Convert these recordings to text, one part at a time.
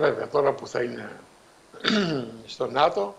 Βέβαια, τώρα που θα είναι στο ΝΑΤΟ,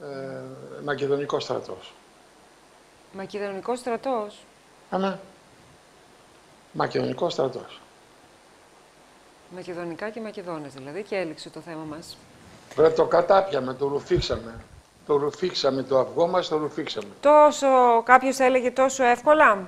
ε, Μακεδονικό στρατός. Μακεδονικός στρατός; Αμέ. Μακεδονικός στρατός. Μακεδονικά και Μακεδόνες δηλαδή και έληξε το θέμα μας. Βρε το κατάπιαμε, το ρουφήξαμε. Το ρουφήξαμε, το αυγό μας το ρουφήξαμε. Τόσο, κάποιος έλεγε τόσο εύκολα;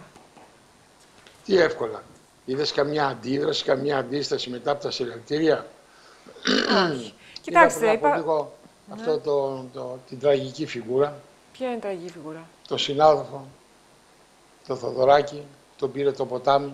Τι εύκολα. Είδες καμιά αντίδραση, καμιά αντίσταση μετά από τα συλλαλητήρια. Κοιτάξτε, Είδα πριν από είπα... λίγο αυτό το, το, την τραγική φιγούρα, Ποια είναι η τραγική φιγούρα; το συνάδελφο, το Θοδωράκι, τον πήρε το ποτάμι.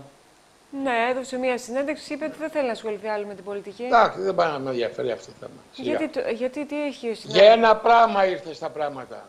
Ναι, έδωσε μία συνέντευξη, είπε ότι δεν θέλει να ασχοληθεί άλλο με την πολιτική. Εντάξει, δεν πάει να με ενδιαφέρει αυτό το θέμα. Σιγά. Γιατί, το- γιατί τι έχει ο Για συνέντευξη. ένα πράγμα ήρθε στα πράγματα.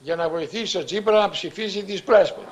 Για να βοηθήσει ο Τσίπρα να ψηφίσει τις πρέσπες.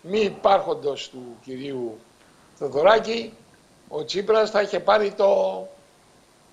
Μη υπάρχοντος του κυρίου Θοδωράκη, ο Τσίπρας θα είχε πάρει το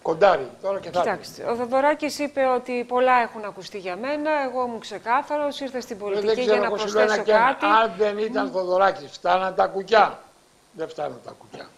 κοντάρι. Τώρα και θα έρθει. Κοιτάξτε, ο Θοδωράκης είπε ότι πολλά έχουν ακουστεί για μένα. Εγώ ήμουν ξεκάθαρος, ήρθα στην Ε, πολιτική Δεν για ξέρω να εγώ σου λέω ένα προσθέσω και ένα. κάτι. Αν δεν ήταν Θοδωράκης, φτάναν τα κουκιά. Δεν φτάναν τα κουκιά.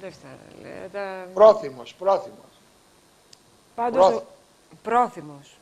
Δεν φτάνει. λέει, τα- Πρόθυμος, πρόθυμος. Πάντως, πρόθυμος. ο... πρόθυμος.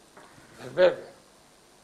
Ε, βέβαια.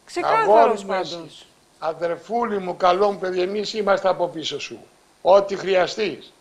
Ξεκάθαρος Αγόρι μου εσύ. πάντως. Αδερφούλη μου, καλό μου παιδί, εμείς είμαστε από πίσω σου. Ό,τι χρειαστείς.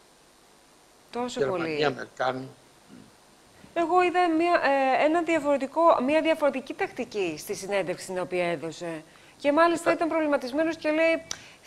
Τόσο Γερμανία, πολύ. Αμερικάνοι. Εγώ είδα μια, ε, ένα διαφορετικό, μια διαφορετική τακτική στη συνέντευξη την οποία έδωσε. Και μάλιστα ήταν προβληματισμένος και λέει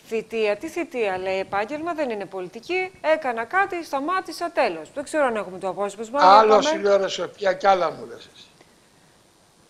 θητεία, τι θητεία λέει, επάγγελμα δεν είναι πολιτική, έκανα κάτι, σταμάτησα, τέλος. Δεν ξέρω αν έχουμε το απόσπασμα. αλλά Άλλο πάμε. σου λέω ρε Σοφία κι άλλα μου λες εσύ.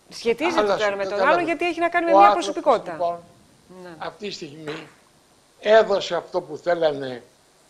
Σχετίζεται Άλλα το σου ένα με λέω, τον καλά άλλο μου. γιατί έχει να κάνει με Ο μια άνθρωπος, προσωπικότητα. λοιπόν, Ναι. αυτή τη στιγμή έδωσε αυτό που θέλανε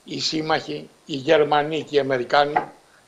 οι σύμμαχοι, οι Γερμανοί και οι Αμερικάνοι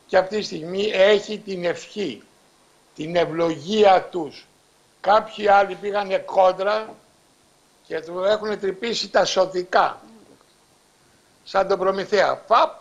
και αυτή τη στιγμή έχει την ευχή, την ευλογία τους. Κάποιοι άλλοι πήγανε κόντρα και του έχουν τρυπήσει τα σωτικά. Σαν τον Προμηθέα. Παπ,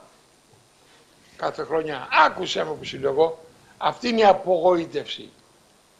κάθε χρονιά. Άκουσε με που σου λέω εγώ. Αυτή είναι η απογοήτευση.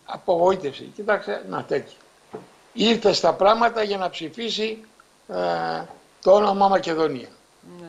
Απογοήτευση. Κοίταξε, να τέτοιο. Ήρθε στα πράγματα για να ψηφίσει ε, το όνομα Μακεδονία. Ναι.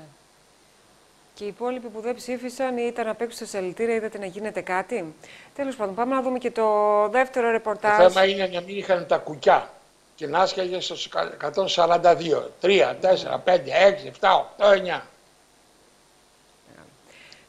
Και οι υπόλοιποι που δεν ψήφισαν ή ήταν απ' έξω στα σαλητήρια, είδατε να γίνεται κάτι. Τέλος πάντων, πάμε να δούμε και το δεύτερο Το ρεπορτάζ. θέμα είναι να μην είχαν τα κουκιά και να άσκαγε στους 142. 3, 4, 5, 6, 7, 8, 9.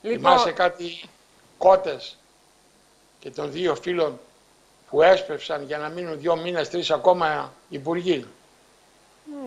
Λοιπόν, Θυμάσαι κάτι κότες και των δύο φίλων που έσπευσαν για να μείνουν δύο μήνες, τρεις ακόμα υπουργοί;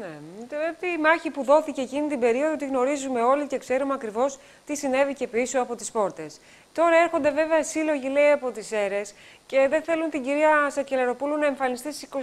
Ναι, τη μάχη που δόθηκε εκείνη την περίοδο τη γνωρίζουμε όλοι και ξέρουμε ακριβώς τι συνέβη και πίσω από τις πόρτες. Τώρα έρχονται βέβαια σύλλογοι, λέει, από τις αίρες και δεν θέλουν την κυρία Σακελαροπούλου να εμφανιστεί στις 29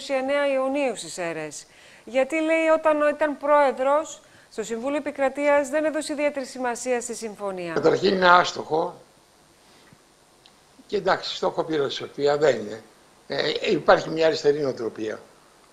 Ιουνίου στις αίρες. Γιατί λέει, όταν ήταν πρόεδρος στο Συμβούλιο Επικρατείας δεν έδωσε ιδιαίτερη σημασία στη συμφωνία. Καταρχήν είναι άστοχο και εντάξει, στόχο πήρε η Σοφία, δεν είναι. Ε, υπάρχει μια αριστερή νοοτροπία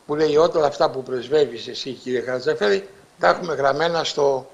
που λέει όταν αυτά που πρεσβεύεις εσύ κύριε Χατζαφέρη τα έχουμε γραμμένα στο,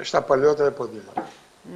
στα παλαιότερα υποδείγματα.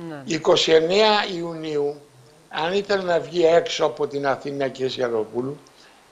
Ναι. 29 Ιουνίου, αν ήθελε να βγει έξω από την Αθήνα και Σιαροπούλου,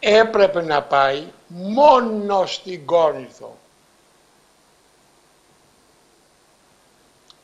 έπρεπε να πάει μόνο στην Κόρινθο.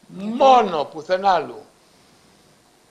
Μόνο πουθενά άλλου.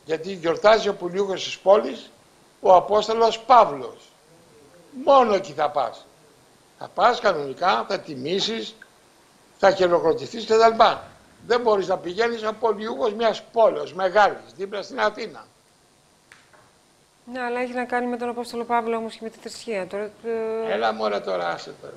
Γιατί γιορτάζει ο Πουλιούχος της πόλης ο Απόστολος Παύλος. Μόνο εκεί θα πας. Θα πας κανονικά, θα τιμήσεις, θα χειροκροτηθείς κτλ. Δεν μπορείς να πηγαίνεις από Πολιούχος μιας πόλης μεγάλης, δίπλα στην Αθήνα. Ναι, αλλά έχει να κάνει με τον Απόστολο Παύλο όμως και με τη θρησκεία. Τώρα, ε, Έλα μωρέ τώρα, άσε τώρα.